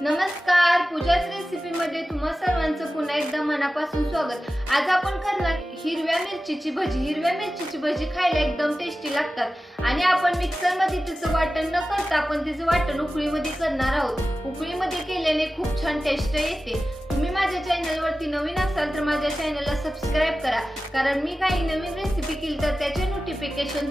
नमस्कार पूजाच रेसिपी मध्ये तुम्हा सर्वांचं पुन्हा एकदा मनापासून स्वागत. आज आपण करणार हिरव्या मिरचीची भजी. हिरव्या मिरचीची भजी खायला एकदम टेस्टी लागतात. आणि आपण मिक्सरमध्ये तिचं वाटण न करता आपण तिचं वाटण उकळीमध्ये करणार आहोत. उकळीमध्ये केल्याने खूप छान टेस्ट येते. तुम्ही माझ्या चॅनलवरती नवीन असाल तर माझ्या चॅनलला सबस्क्राईब करा. कारण मी काही नवीन रेसिपी केली तर त्याचे नोटिफिकेशन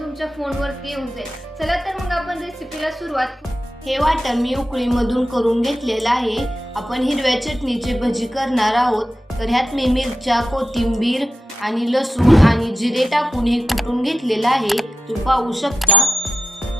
तुमच्या फोनवरती येऊन जाईल. चला तर मग आपण रेसिपीला सुरुवात हे वाटण मी उकळीमधून करून घेतलेलं आहे. आपण हिरव्या चटणीची भजी करणार आहोत. तर ह्यात मी मिरच्या कोथिंबीर आणि लसूण आणि जिरे टाकून हे कुटून घेतलेलं आहे. तुम्ही पाहू शकता.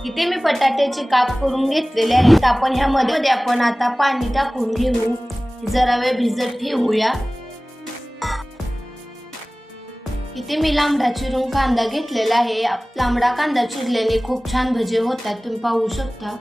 इथे मी बटाट्याचे काप करून घेतलेले आहेत आपण ह्यामध्ये मध्ये आपण आता पाणी टाकून घेऊ. जरा वेळ भिजत ठेवूया. इथे मी लांबडा चिरून कांदा घेतलेला आहे. लांबडा कांदा चिरल्याने खूप छान भजे होतात. तुम्ही पाहू शकता.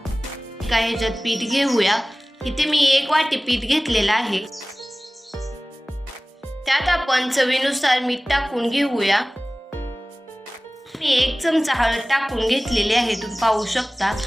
काय ह्याच्यात पीठ घेऊया. इथे मी एक वाटी पीठ घेतलेलं आहे. त्यात आपण चवीनुसार मीठ टाकून घेऊया. मी एक चमचा हळद टाकून घेतलेली आहे तुम्ही पाहू शकता.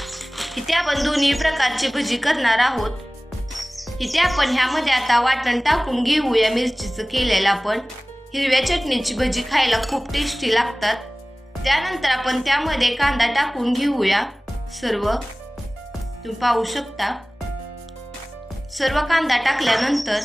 इथे आपण दोन्ही प्रकारची भजी करणार आहोत. इथे आपण ह्यामध्ये आता वाटण टाकून घेऊया मिरचीचं केलेलं आपण. हिरव्या चटणीची भजी खायला खूप टेस्टी लागतात. त्यानंतर आपण त्यामध्ये कांदा टाकून घेऊया सर्व. तुम्ही पाहू शकता. सर्व कांदा टाकल्यानंतर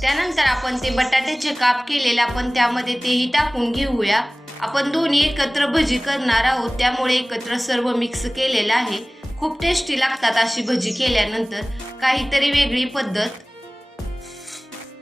त्यानंतर आपण ते बटाट्याचे काप केलेले आपण त्यामध्ये तेही टाकून घेऊया. आपण दोन्ही एकत्र भजी करणार आहोत त्यामुळे एकत्र सर्व मिक्स केलेलं आहे. खूप टेस्टी लागतात अशी भजी केल्यानंतर काहीतरी वेगळी पद्धत.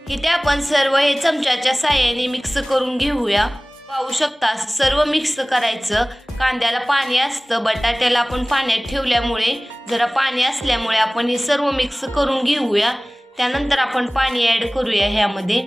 इथे आपण सर्व हे चमच्याच्या साह्याने मिक्स करून घेऊया. पाहू शकता सर्व मिक्स करायचं. कांद्याला पाणी असतं बटाट्याला आपण पाण्यात ठेवल्यामुळे जरा पाणी असल्यामुळे आपण हे सर्व मिक्स करून घेऊया. त्यानंतर आपण पाणी ॲड करूया ह्यामध्ये.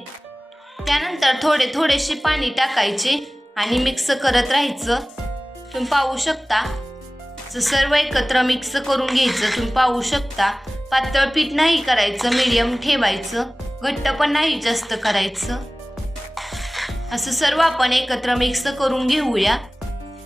त्यानंतर थोडे थोडेसे पाणी टाकायचे आणि मिक्स करत राहायचं. तुम्ही पाहू शकता सर्व एकत्र मिक्स करून घ्यायचं. तुम्ही पाहू शकता पातळ पीठ नाही करायचं मीडियम ठेवायचं. घट्ट पण नाही जास्त करायचं. असं सर्व आपण एकत्र मिक्स करून घेऊया.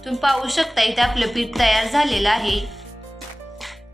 तुम्ही पाहू शकता इथे आपलं पीठ तयार झालेलं आहे.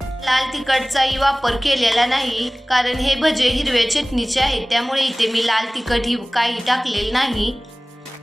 लाल तिखटचाही वापर केलेला नाही कारण हे भजे हिरव्या चटणीचे आहेत त्यामुळे इथे मी लाल तिखट ही काही टाकलेलं नाही.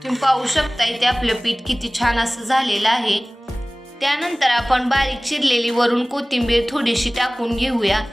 तुम्ही पाहू शकता इथे आपलं पीठ किती छान असं झालेलं आहे. त्यानंतर आपण बारीक चिरलेली वरून कोथिंबीर थोडीशी टाकून घेऊया.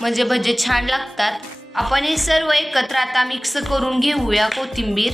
म्हणजे भजे छान लागतात. आपण हे सर्व एकत्र आता मिक्स करून घेऊया कोथिंबीर.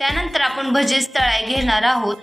त्यानंतर आपण भजेच तळाय घेणार आहोत.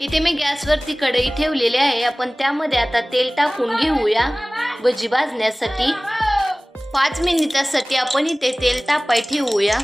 इथे मी गॅसवरती कढई ठेवलेली आहे. आपण त्यामध्ये आता तेल टाकून घेऊया. भजी भाजण्यासाठी. पाच मिनिटासाठी आपण इथे तेल तापाय ठेवूया.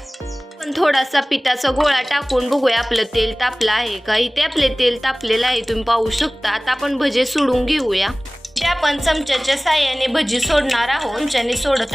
पण थोडासा पिठाचा गोळा टाकून बघूया. आपलं तेल तापलं आहे का? इथे आपले तेल तापलेलं आहे. तुम्ही पाहू शकता. आता आपण भजे सोडून घेऊया. इथे आपण चमच्याच्या साह्याने भजी सोडणार आहोत. चमच्याने सोडत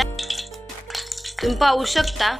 तुम्ही पाहू शकता.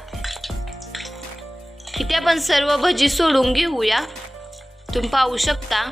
इथे आपण सर्व भजी सोडून घेऊया. तुम्ही पाहू शकता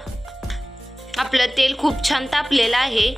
आपलं तेल खूप छान तापलेलं आहे.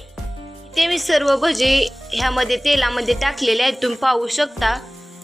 ते मी सर्व भजी ह्यामध्ये तेलामध्ये टाकलेले आहेत. तुम्ही पाहू शकता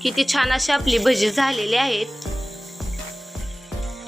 किती छान असे आपली भजी झालेली आहेत.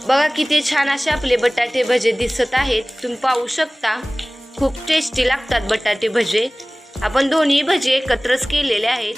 बघा किती छान असे आपले बटाटे भजे दिसत आहेत. तुम्ही पाहू शकता खूप टेस्टी लागतात बटाटे भजे. आपण दोन्ही भजे एकत्रच केलेले आहेत.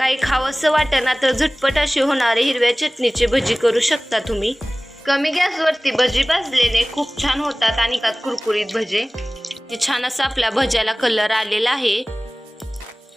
काही खावंसं वाटेना तर झटपट अशी होणारे हिरव्या चटणीची भजी करू शकता तुम्ही. कमी गॅसवरती भजी भाजलेले खूप छान होतात आणि त्यात कुरकुरीत भजे. छान असं आपल्या भज्याला कलर आलेला आहे.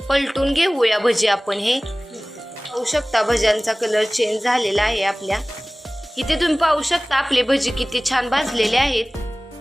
पलटून घेऊया भजी आपण हे. पाहू शकता भज्यांचा कलर चेंज झालेला आहे आपल्या. इथे तुम्ही पाहू शकता आपले भजी किती छान भाजलेले आहेत.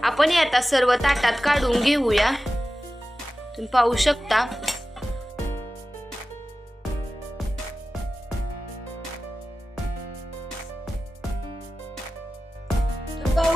आपण हे आता सर्व ताटात काढून घेऊया. तुम्ही पाहू शकता.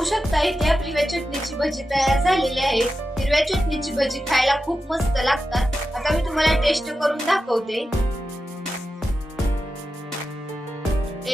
शकता इथे आपली हिरव्या चटणीची भजी तयार झालेली आहे. हिरव्या चटणीची भजी खायला खूप मस्त लागतात. आता मी तुम्हाला टेस्ट करून दाखवते.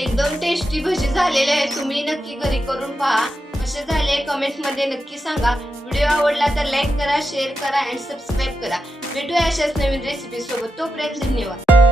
एकदम टेस्टी भजी झालेले आहे. तुम्ही नक्की घरी करून पहा. कसे झाले कमेंटमध्ये नक्की सांगा. व्हिडिओ आवडला तर लाईक करा शेअर करा अँड सबस्क्राईब करा. भेटूया अशाच नवीन रेसिपी सोबत. तोपर्यंत धन्यवाद.